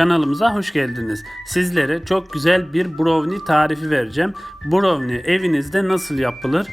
Kanalımıza hoş geldiniz. Sizlere çok güzel bir brownie tarifi vereceğim. Brownie evinizde nasıl yapılır?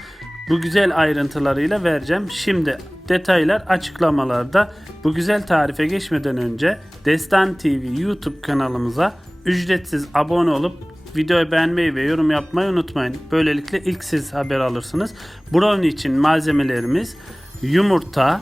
Bu güzel ayrıntılarıyla vereceğim. Şimdi detaylar açıklamalarda. Bu güzel tarife geçmeden önce Destan TV YouTube kanalımıza ücretsiz abone olup videoyu beğenmeyi ve yorum yapmayı unutmayın. Böylelikle ilk siz haber alırsınız. Brownie için malzemelerimiz yumurta,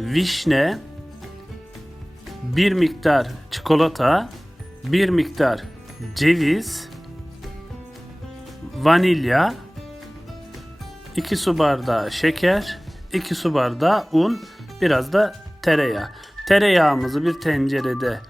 vişne, bir miktar çikolata, bir miktar ceviz, vanilya, 2 su bardağı şeker, 2 su bardağı un, biraz da tereyağı. Tereyağımızı bir tencerede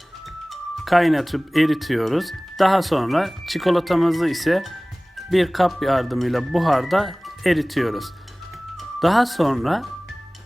kaynatıp eritiyoruz. Daha sonra çikolatamızı ise bir kap yardımıyla buharda eritiyoruz. Daha sonra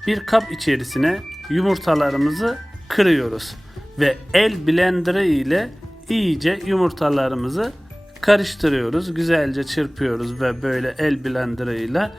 bir kap içerisine yumurtalarımızı kırıyoruz ve el blenderı ile iyice yumurtalarımızı karıştırıyoruz. Güzelce çırpıyoruz ve böyle el blenderı ile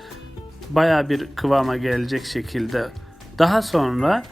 baya bir kıvama gelecek şekilde. Daha sonra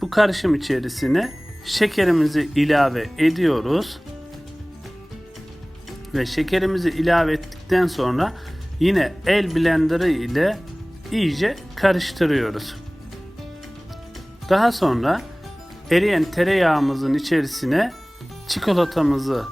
bu karışım içerisine şekerimizi ilave ediyoruz. Ve şekerimizi ilave ettikten sonra yine el blenderı ile iyice karıştırıyoruz. Daha sonra eriyen tereyağımızın içerisine çikolatamızı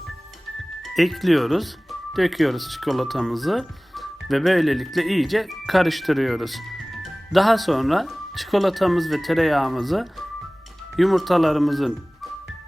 ekliyoruz. Döküyoruz çikolatamızı ve böylelikle iyice karıştırıyoruz. Daha sonra çikolatamız ve tereyağımızı yumurtalarımızın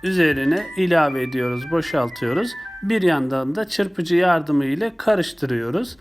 üzerine ilave ediyoruz, boşaltıyoruz. Bir yandan da çırpıcı yardımı ile karıştırıyoruz.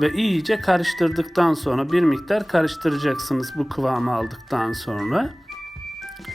Ve iyice karıştırdıktan sonra bir miktar karıştıracaksınız bu kıvamı aldıktan sonra.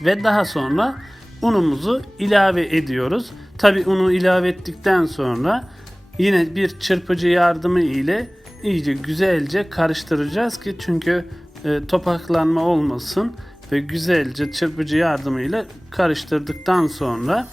Ve daha sonra unumuzu ilave ediyoruz. Tabi unu ilave ettikten sonra yine bir çırpıcı yardımı ile iyice güzelce karıştıracağız ki çünkü e, topaklanma olmasın ve güzelce çırpıcı yardımıyla karıştırdıktan sonra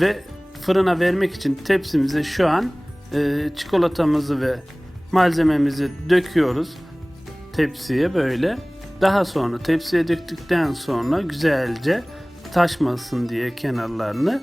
ve fırına vermek için tepsimize şu an e, çikolatamızı ve malzememizi döküyoruz tepsiye böyle. Daha sonra tepsiye döktükten sonra güzelce taşmasın diye kenarlarını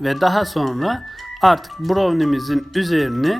ve daha sonra artık brownie'mizin üzerini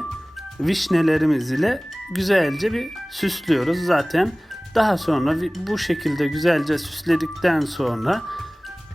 vişnelerimiz ile güzelce bir süslüyoruz. Zaten daha sonra bu şekilde güzelce süsledikten sonra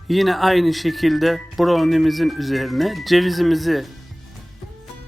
yine aynı şekilde brownie'mizin üzerine cevizimizi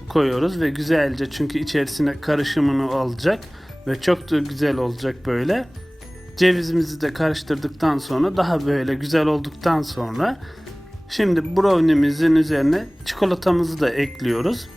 koyuyoruz ve güzelce çünkü içerisine karışımını alacak ve çok da güzel olacak böyle. Cevizimizi de karıştırdıktan sonra daha böyle güzel olduktan sonra şimdi brownie'mizin üzerine çikolatamızı da ekliyoruz.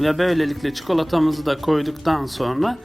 Ve böylelikle çikolatamızı da koyduktan sonra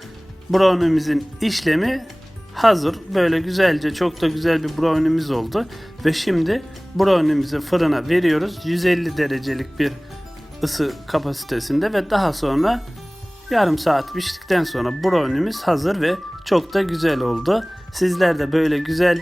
brownie'mizin işlemi hazır. Böyle güzelce çok da güzel bir brownie'miz oldu. Ve şimdi brownie'mizi fırına veriyoruz. 150 derecelik bir ısı kapasitesinde ve daha sonra yarım saat piştikten sonra brownie'miz hazır ve çok da güzel oldu. Sizler de böyle güzel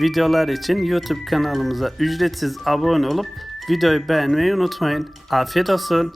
videolar için YouTube kanalımıza ücretsiz abone olup videoyu beğenmeyi unutmayın. Afiyet olsun.